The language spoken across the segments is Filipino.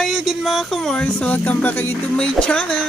Hi again mga kamars! Welcome back again to my channel!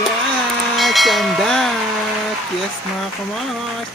Yes! I'm back! Yes mga kamars!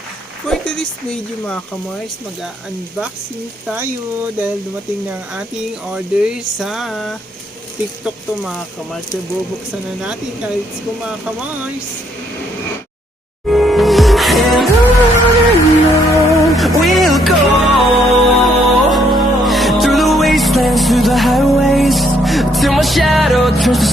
For today's video mga kamars, mag-unboxing tayo dahil dumating na ang ating order sa TikTok to mga kamars. So, bubuksan na natin kahit ko mga kamars.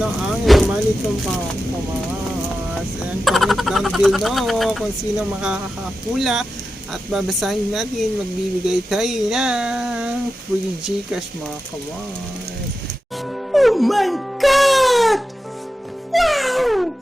Ano ang laman nitong kamars. And comment down below kung sino makakahula at babasahin natin, magbibigay tayo ng free Gcash mga kamars. Oh my God! Wow!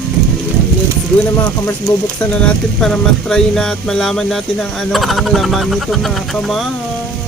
Ayan, Let's go na mga kamars, bubuksan na natin para matry na at malaman natin ang ano ang laman nitong mga kamars.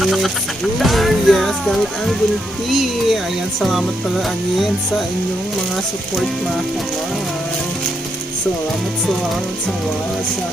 Let's go! Yes, gamit ang gunti. Ayan, salamat pala again sa inyong mga support mga kamay. Salamat, salamat, salamat sa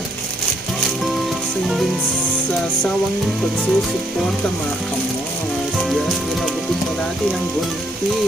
sa inyong sa sawang pagsusuporta mga kamay. Yes, ginabubog na natin ang gunti.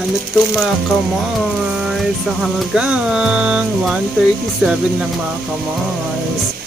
Ano to mga kamay? Sa halagang 137 lang mga kamay.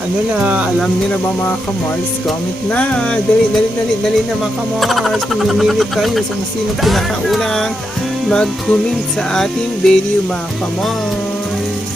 Ano na, alam niyo na ba mga kamars? Comment na! Dali, dali, dali, dali na mga kamars! Pumimili tayo sa sino pinakaunang mag-comment sa ating video mga kamars!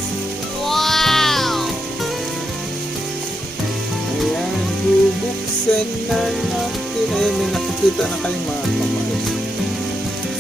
Ayan, bubuksan na natin. Ayan, may nakikita na kayo mga kamars.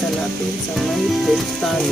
Sa natin sa may pedestal.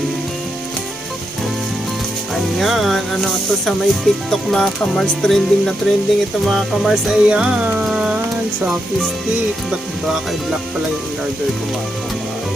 Ayan, ano to sa may TikTok mga kamars, trending na trending ito mga kamars. Ayan, selfie stick. Ba't black ay black pala yung in-order ko mga kamars.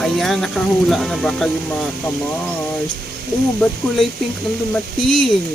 Ayan, nakahula na ba kayo mga kamars? Oh, ba't kulay pink ang dumating?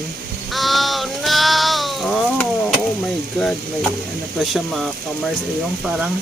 Oh, oh my God. May ano pa siya mga kamars. Ayun, parang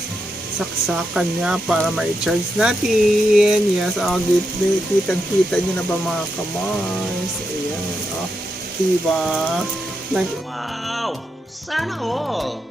saksakan niya para ma-charge natin. Yes, oh, kitang-kita niyo na ba mga kamars? Ayan, oh. Diba? Nag- Wow! Sana all!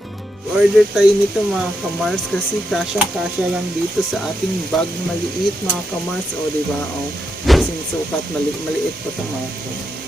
order tayo nito mga kamars kasi kasya-kasya lang dito sa ating bag maliit mga kamars. O, diba? O, kasing sukat, mali maliit pa ito mga kamars.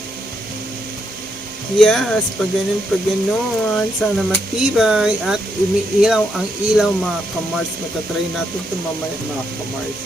Yes, pag ganun, pag ganun, sana matibay at umiilaw ang ilaw mga kamars. Matatry natin ito mamaya mga kamars.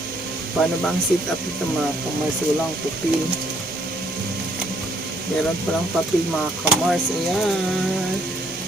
Paano ba ang sit up nito mga kamars? Walang pupil. Meron palang papel mga kamars. Ayan.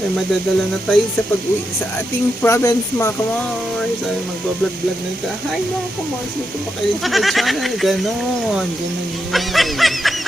Ay, madadala na tayo sa pag-uwi sa ating province mga kamars. Ay, magbablog-vlog na ito. Hi mga kamars, pa kayo sa my channel. Ganon, ganon yun.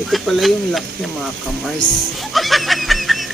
Ito pala yung lock niya mga kamars.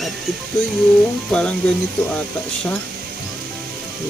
At ito yung parang ganito ata siya.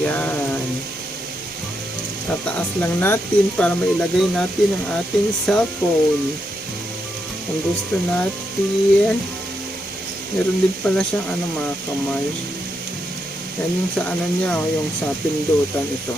Yan. Tataas lang natin para mailagay natin ang ating cellphone. Kung gusto natin, meron din pala siyang ano mga kamars. Yan yung sa ano niya, yung sa pindutan ito.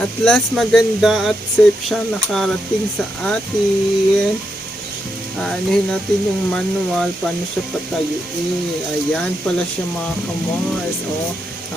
At last, maganda at safe siya nakarating sa atin. Aanihin natin yung manual, paano siya patayuin. Ayan pala siya mga kamars. Oh,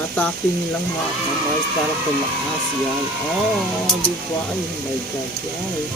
atakin nilang mga kamars para tumaas yan. Oh, di ba? Ay, oh my God, guys.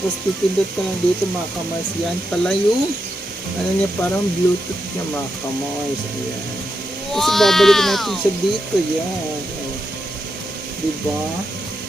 Tapos pipindot ka lang dito mga kamars. Yan pala yung ano niya, parang bluetooth niya mga kamars. Ayan. Kasi babalik natin siya dito. Yan. Diba?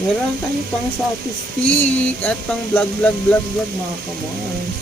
Meron tayong pang selfie stick at pang vlog vlog vlog vlog mga kamars.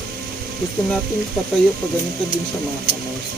Gusto natin patayo pag ganito din siya mga kamars.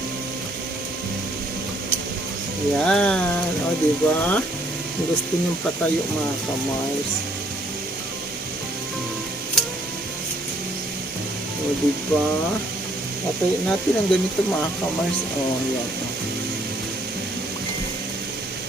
Yan. O, diba? Gusto niyong patayo mga kamars. O, diba? Patayo natin ang ganito mga kamars. O, yan.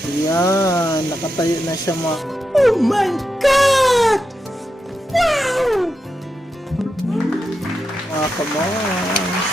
Yan, nakatayo na siya mga... Oh my God! Wow! Mga kamars.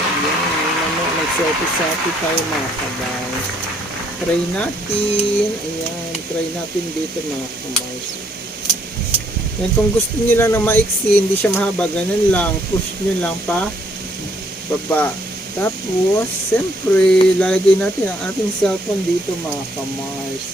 Ayan, ano, nag-selfie-selfie tayo mga kamars. Try natin. Ayan, try natin dito mga kamars. Yan, kung gusto niyo lang na maiksi, hindi siya mahaba, ganun lang. Push niyo lang pa baba. Tapos, siyempre, lalagay natin ang ating cellphone dito mga kamars.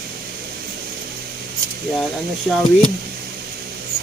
Yan, ano siya, with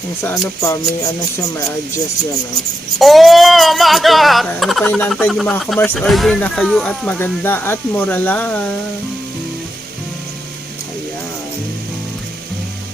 kung sa ano pa, may ano siya, may adjust yan, ah. Oh my God! Kaya ano pa inantay niyo mga commerce order na kayo at maganda at mura lang. Ayan.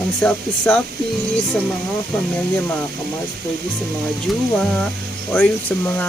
Ang selfie-selfie sa mga pamilya mga commerce pwede sa mga juwa or yung sa mga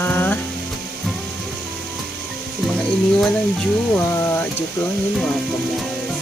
iniwan ng juwa. Joke lang yun mga commerce.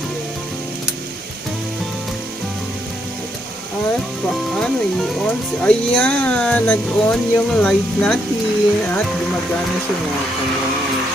At paano i-on? Ayan, nag-on yung light natin at gumagana siya mga kamas.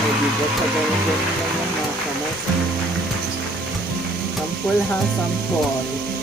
Ay, di ba pag-on naman mga kamas? Sample ha, sample.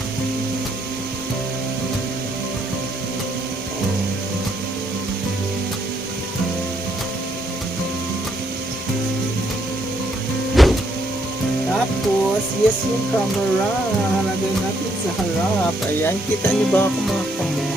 Tapos, yes yung camera. Lagay natin sa harap. Ayan, kita niyo ba ako mga kamay?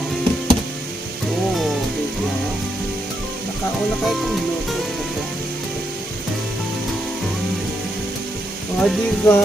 Oh, diba? Nakauna kayo itong bluetooth na to. Oh, diba?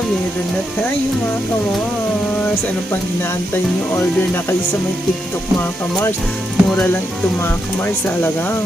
Meron na tayo mga kamars. Ano pang inaantay niyo? Order na kayo sa may TikTok mga kamars. Mura lang ito mga kamars. Talagang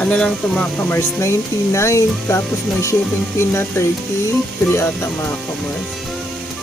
ano lang ito mga kamars, 99. Tapos may shipping fee na 33 ata mga kamars.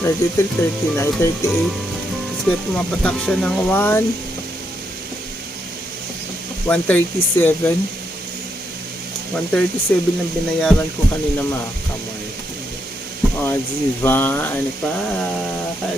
33, 39, 38. Tapos kaya pumapatak siya ng 1, 137. 137 ang binayaran ko kanina mga kamars. O, diba? Ano pa?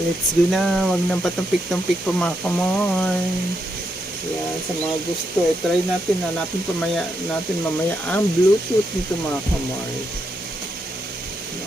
Let's go na. Huwag nang patumpik-tumpik pa mga kamars. Yan, sa mga gusto, eh, try natin, hanapin pa maya, natin mamaya ang Bluetooth nito mga kamars.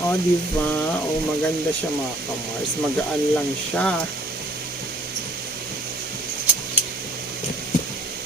O, di ba? O, maganda siya mga kamars. Magaan lang siya.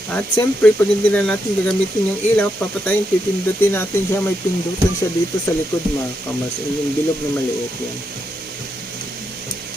At siyempre, pag hindi na natin gagamitin yung ilaw, papatayin, pipindutin natin siya. May pindutan siya dito sa likod mga kamars. Yung yung bilog na maliit yan.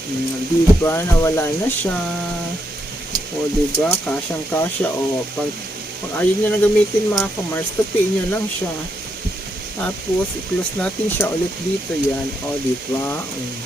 Hmm, di ba? Nawala na siya. O, di ba? Kasyang kasya. O, pag, pag ayaw nyo na gamitin mga kamars, tupiin nyo lang siya. Tapos, i-close natin siya ulit dito. Yan. O, di ba? Um,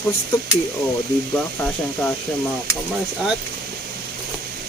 tapos, tupi. O, di ba? Kasyang kasya mga kamars. At,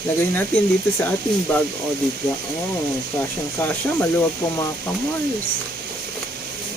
lagay natin dito sa ating bag. O, di ba? O, kasyang kasya. Maluwag po mga kamars.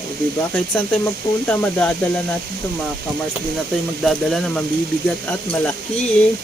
O, diba? Kahit saan tayo magpunta, madadala natin ito mga kamars. Di na tayo magdadala na mabibigat at malaki.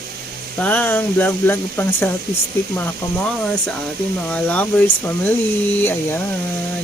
Pang vlog-vlog pang selfie stick mga kamars sa ating mga lovers, family. Ayan.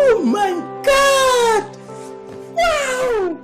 Oh my God! Wow!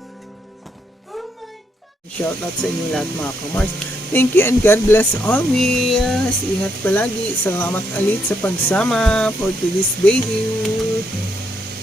Shout out sa inyo lahat mga kamars. Thank you and God bless always. Ingat palagi. Salamat ulit sa pagsama for today's video.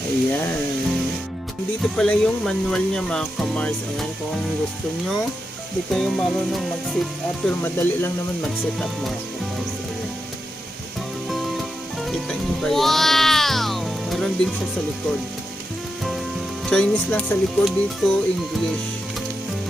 Ayan. Dito pala yung manual niya mga kamars. Ayan, kung gusto nyo, di kayo marunong mag-set up, pero madali lang naman mag-set up mga. Ayan. Kita nyo ba yan? Wow! Meron din siya sa likod. Chinese lang sa likod dito, English.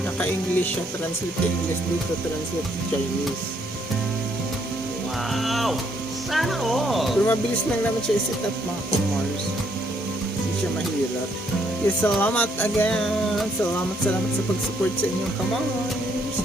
Naka-English siya, translate English dito, translate Chinese. Wow! Sana all! Pero mabilis lang naman siya i-set up mga kumars. Siya mahirap. Yes, salamat again. Salamat, salamat sa pag-support sa inyong kamars.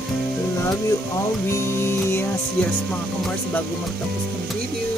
Love you always. Yes, mga kamars, bago magtapos ng video,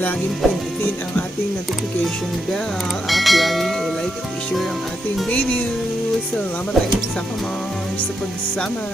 laging pindutin ang ating notification bell at laging i-like at i-share ang ating video. Salamat again sa kamars sa pagsama.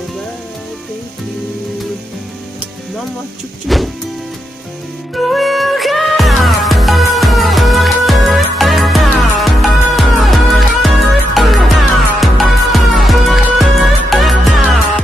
Bye-bye. Thank you. Mama, chup.